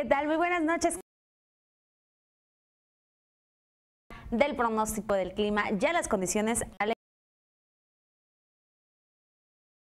¿Qué tal? Muy buenas noches. Del pronóstico del clima, ya las condiciones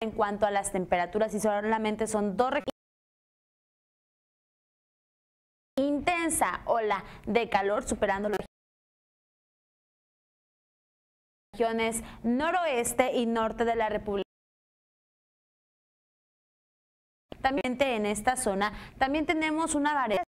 en cuanto a las temperaturas y solamente son dos intensa ola de calor superando las regiones noroeste y norte de la República. También en esta zona también tenemos una variedad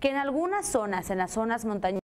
que en algunas zonas, en las zonas montañosas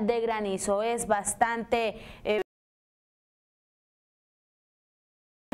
de granizo es bastante eh,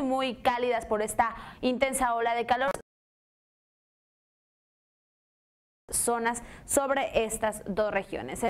muy cálidas por esta intensa ola de calor zonas sobre estas dos regiones.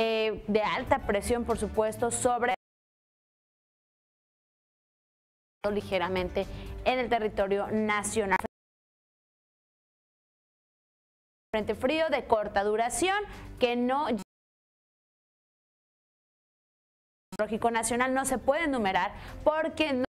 Eh, de alta presión, por supuesto, sobre ligeramente en el territorio nacional. Frente frío de corta duración que no lógico nacional no se puede enumerar porque no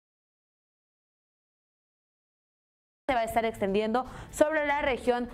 se va a estar extendiendo sobre la región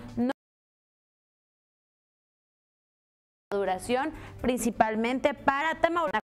duración principalmente para Tamaulipas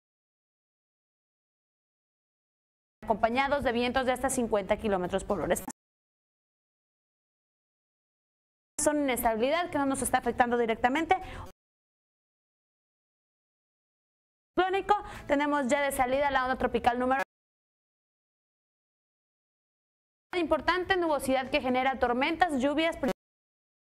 acompañados de vientos de hasta 50 kilómetros por hora. Son inestabilidad que no nos está afectando directamente. Tenemos ya de salida la onda tropical número importante nubosidad que genera tormentas, lluvias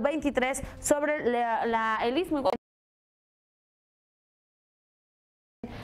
23 sobre la, el istmo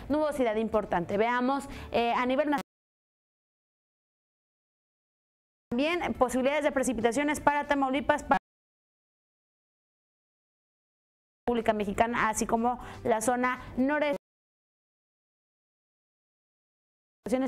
nubosidad importante. Veamos eh, a nivel nacional. También posibilidades de precipitaciones para Tamaulipas, para la República Mexicana, así como la zona noreste.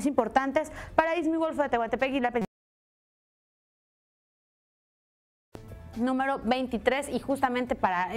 importantes para Istmo Golfo de Tehuantepec y la número 23 y justamente para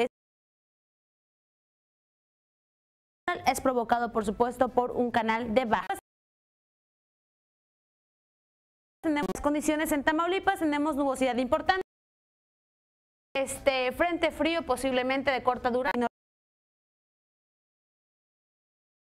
es provocado, por supuesto, por un canal de bajas. Tenemos condiciones en Tamaulipas, tenemos nubosidad importante. Este frente frío posiblemente de corta duración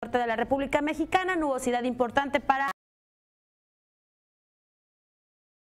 norte de la República Mexicana, nubosidad importante para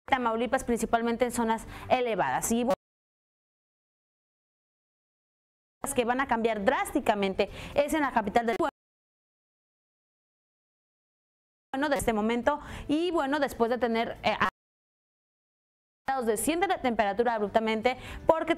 Tamaulipas, principalmente en zonas elevadas. Y que van a cambiar drásticamente es en la capital del bueno de este momento y bueno después de tener eh, desciende la temperatura abruptamente porque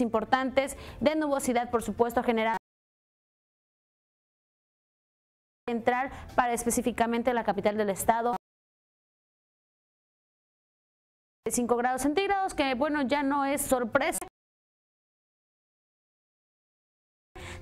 importantes de nubosidad por supuesto generada central para específicamente la capital del estado 5 grados centígrados, que bueno, ya no es sorpresa.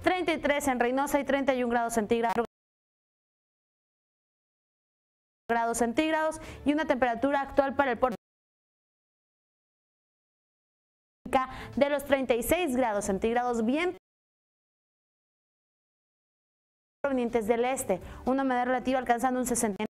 33 en Reynosa y 31 grados centígrados. Grados centígrados y una temperatura actual para el puerto de los 36 grados centígrados. Bien. Provenientes del este, una humedad relativa alcanzando un 60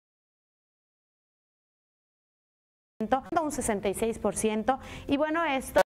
un 66%. Y bueno, esto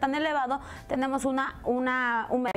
tan elevado, tenemos una, una humedad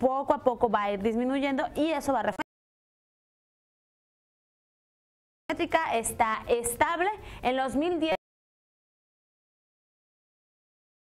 poco a poco va a ir disminuyendo y eso va a reflejar está estable en los 1010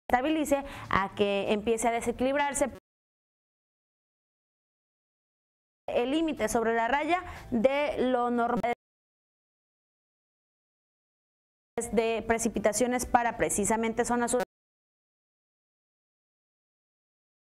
estabilice a que empiece a desequilibrarse el límite sobre la raya de lo normal de precipitaciones para precisamente zonas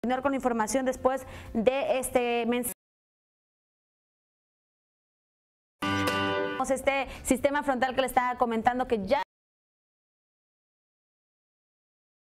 continuar con información después de este mensaje. Este sistema frontal que le estaba comentando que ya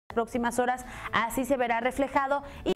las próximas horas así se verá reflejado y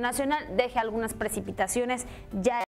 nacional deje algunas precipitaciones ya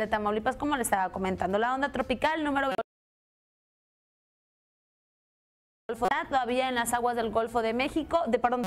de Tamaulipas, como le estaba comentando. La onda tropical número todavía en las aguas del Golfo de México, de perdón,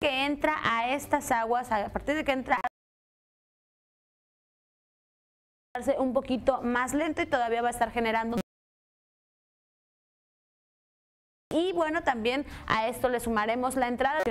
que entra a estas aguas, a partir de que entra un poquito más lento y todavía va a estar generando y bueno también a esto le sumaremos la entrada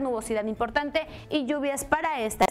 nubosidad importante y lluvias para esta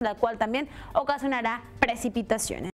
la cual también ocasionará precipitaciones.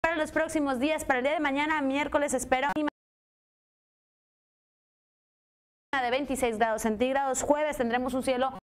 Para los próximos días, para el día de mañana, miércoles, espero de 26 grados centígrados. Jueves tendremos un cielo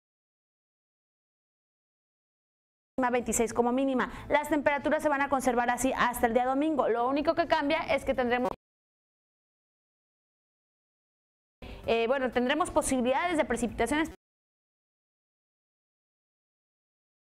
26 como mínima. Las temperaturas se van a conservar así hasta el día domingo. Lo único que cambia es que tendremos eh, bueno, tendremos posibilidades de precipitaciones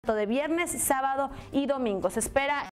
de viernes, sábado y domingo. Se espera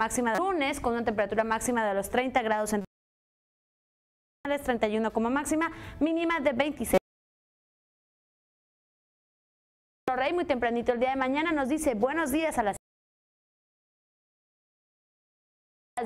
máxima lunes con una temperatura máxima de los 30 grados centígrados, 31 como máxima, mínima de 26. Rey muy tempranito el día de mañana nos dice buenos días a las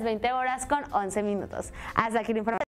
20 horas con 11 minutos. Hasta aquí la información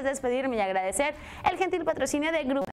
despedirme y agradecer el gentil patrocinio de Grupo.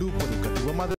Grupo Educativo Madre